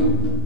Thank you.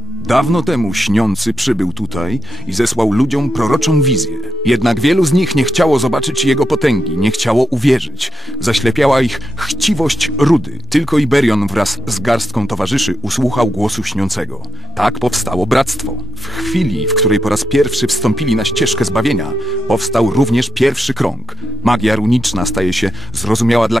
Dawno temu śniący przybył tutaj i zesłał ludziom proroczą wizję. Jednak wielu z nich nie chciało zobaczyć jego potęgi, nie chciało uwierzyć. Zaślepiała ich chciwość rudy. Tylko Iberion wraz z garstką towarzyszy usłuchał głosu śniącego. Tak powstało bractwo. W chwili, w której po raz pierwszy wstąpili na ścieżkę zbawienia, powstał również pierwszy krąg. Magia runiczna staje się zrozumiała dla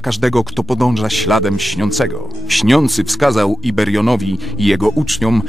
każdego, kto podąża śladem śniącego. Śniący wskazał Iberionowi i jego uczniom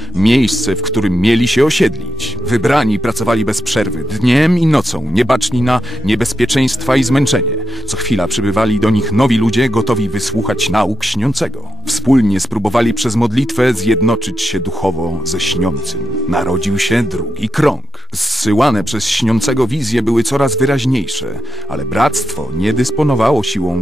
miejsce, w którym mieli się osiedlić. Wybrani pracowali bez przerwy, dniem i nocą, niebaczni na niebezpieczeństwa i zmęczenie. Co chwila przybywali do nich nowi ludzie, gotowi wysłuchać nauk śniącego. Wspólnie spróbowali przez modlitwę zjednoczyć się duchowo ze śniącym. Narodził się drugi krąg. Zsyłane przez śniącego wizje były coraz wyraźniejsze, ale bractwo nie dysponowało siłą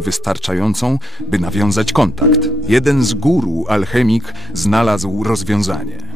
wystarczającą, by nawiązać kontakt. Jeden z guru, alchemik, znalazł rozwiązanie.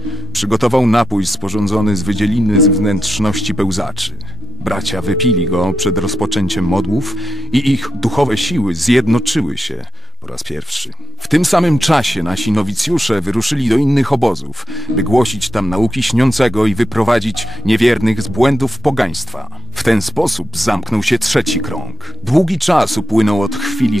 Przygotował napój sporządzony z wydzieliny z wnętrzności pełzaczy. Bracia wypili go przed rozpoczęciem modłów i ich duchowe siły zjednoczyły się po raz pierwszy. W tym samym czasie nasi nowicjusze wyruszyli do innych obozów, by głosić tam nauki śniącego i wyprowadzić niewiernych z błędów pogaństwa. W ten sposób zamknął się trzeci krąg. Długi czas upłynął od chwili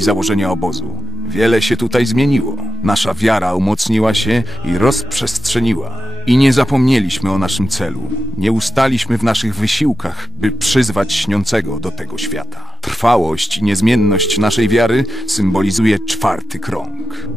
założenia obozu. Wiele się tutaj zmieniło. Nasza wiara umocniła się i rozprzestrzeniła. I nie zapomnieliśmy o naszym celu. Nie ustaliśmy w naszych wysiłkach, by przyzwać śniącego do tego świata. Trwałość i niezmienność naszej wiary symbolizuje czwarty krąg.